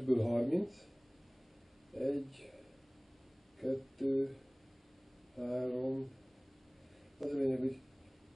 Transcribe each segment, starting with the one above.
ebből 30. 1, 2, 3. Az a lényeg, hogy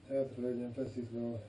hátra legyen feszítve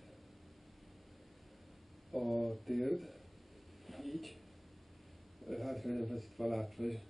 a, a térd. Így. Hátra legyen feszítve a lábfej.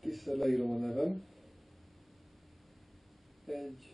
Tisztel leírom a nevem. Egy,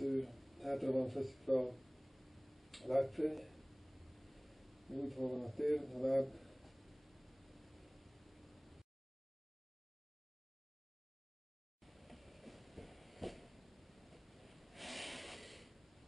kettő, hátra van feszítve a lábfej, nyújtva van a tér, a láb,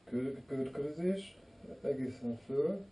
kör, körkörözés, egészen föl,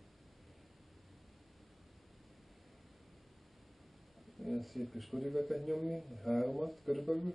ilyen szép kis körülveket nyomni, háromat körülbelül,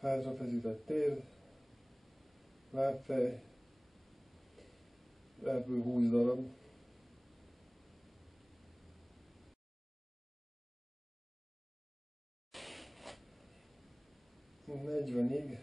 házra feszített tér, lábfej, ebből 20 darab. Negyvenig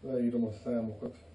leírom a számokat.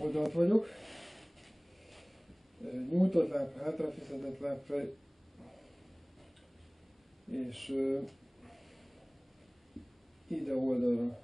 Oldalt vagyok. Nyújtott láb, hátrafizetett lábfej, és ide oldalra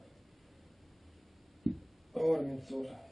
30-szor.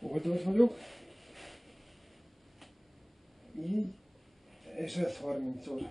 Oldalt vagyok így, és ez 30-szor.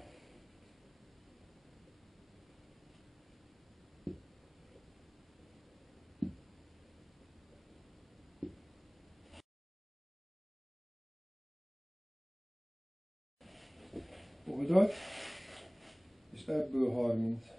Oldalt, és ebből 30.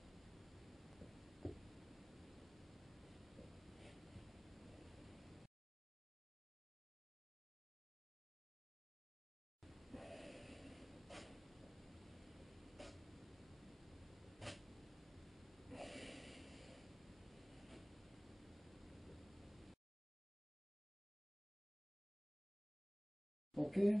Oké, okay.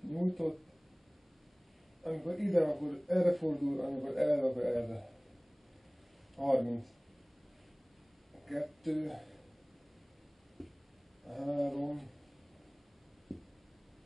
nyújtott. Amikor ide, akkor erre fordul, amikor erre, akkor erre. 30. 2, 3,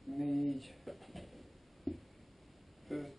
4, 5,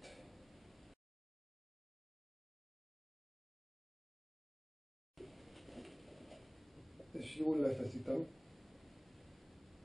és jól lefeszítem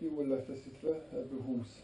jól lefeszítve, ebből 20.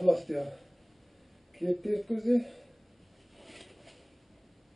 Lasztia két tért közé,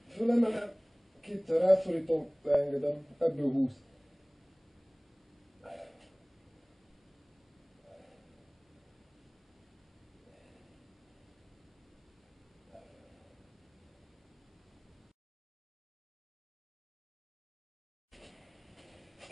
fölemelem, kétszer rászorítom, leengedem, ebből 20.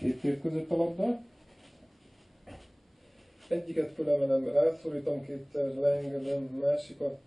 két tér között a labda. Egyiket fölemelem, rászorítom kétszer, leengedem, másikat.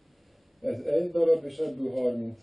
Ez egy darab, és ebből 30.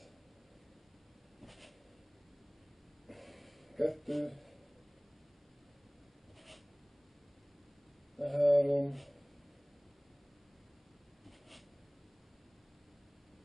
Kettő. Három.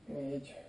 Négy.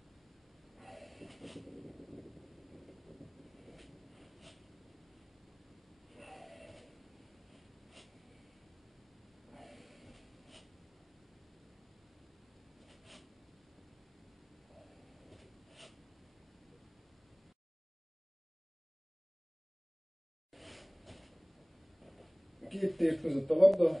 Két tért között a labda,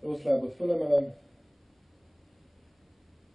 rossz lábat fölemelem,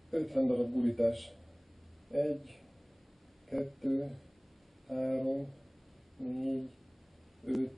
50 darab gurítás. 1, 2, 3, 4, 5,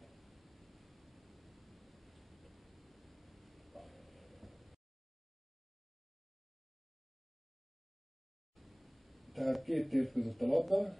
Tehát két tért között a labda,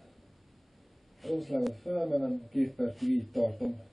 rossz lábat felemelem, két percig így tartom.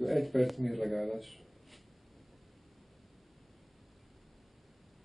Akkor egy perc mérlegálás.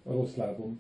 A rossz lábom.